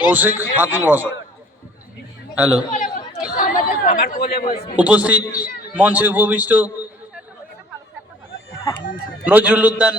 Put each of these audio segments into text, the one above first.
কৌশিক হাতি মহাশয় হ্যালো। উপস্থিত মঞ্চে উপবিষ্ট নজরুল উদ্যান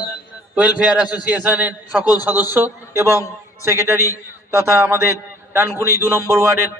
ওয়েলফেয়ার অ্যাসোসিয়েশনের সকল সদস্য এবং সেক্রেটারি তথা আমাদের ডানকুনি দু নম্বর ওয়ার্ডের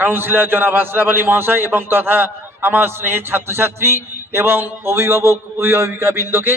কাউন্সিলর জনাব আশরাফ আলী মহাশয় এবং তথা আমার স্নেহের ছাত্রছাত্রী এবং অভিভাবক, অভিভাবিকা বৃন্দকে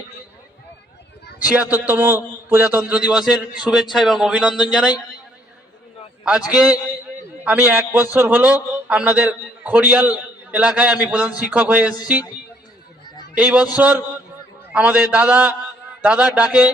ছিয়াত্তরতম প্রজাতন্ত্র দিবসের শুভেচ্ছা এবং অভিনন্দন জানাই। আজকে আমি এক বছর হলো আপনাদের খড়িয়াল এলাকায় আমি প্রধান শিক্ষক হয়ে এসেছি। এই বছর আমাদের দাদা, দাদার ডাকে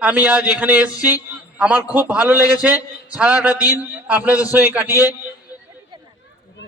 আমি আজ এখানে এসেছি। আমার খুব ভালো লেগেছে। সারাটা দিন আপনাদের সঙ্গে কাটিয়ে।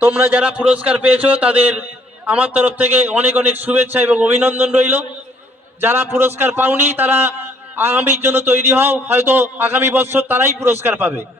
তোমরা যারা পুরস্কার পেয়েছ, তাদের আমার তরফ থেকে অনেক অনেক শুভেচ্ছা এবং অভিনন্দন রইল। যারা পুরস্কার পাওনি, তারা আগামীর জন্য তৈরি হও। হয়তো আগামী বছর তারাই পুরস্কার পাবে।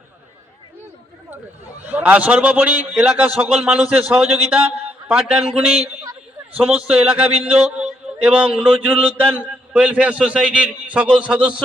আর সর্বোপরি এলাকার সকল মানুষের সহযোগিতা পাঠদানগুনি সমস্ত এলাকাবৃন্দ এবং নজরুল উদ্যান ওয়েলফেয়ার সোসাইটির সকল সদস্য,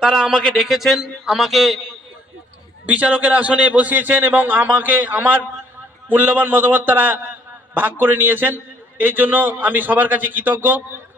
তারা আমাকে ডেকেছেন, আমাকে বিচারকের আসনে বসিয়েছেন এবং আমাকে, আমার মূল্যবান মতামত তারা ভাগ করে নিয়েছেন। এই জন্য আমি সবার কাছে কৃতজ্ঞ।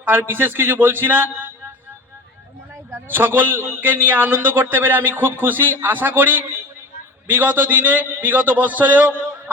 আর বিশেষ কিছু বলছি না। সকলকে নিয়ে আনন্দ করতে পেরে আমি খুব খুশি। আশা করি বিগত দিনে, বিগত বছরেও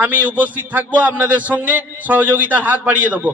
আমি উপস্থিত থাকব আপনাদের সঙ্গে, সহযোগিতার হাত বাড়িয়ে দেবো।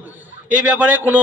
এই ব্যাপারে কোনো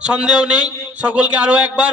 সন্দেহ নেই। সকলকে আরও একবার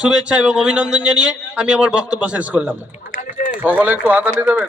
শুভেচ্ছা এবং অভিনন্দন জানিয়ে আমি আমার বক্তব্য শেষ করলাম। সকলে একটু হাতালি দেবেন?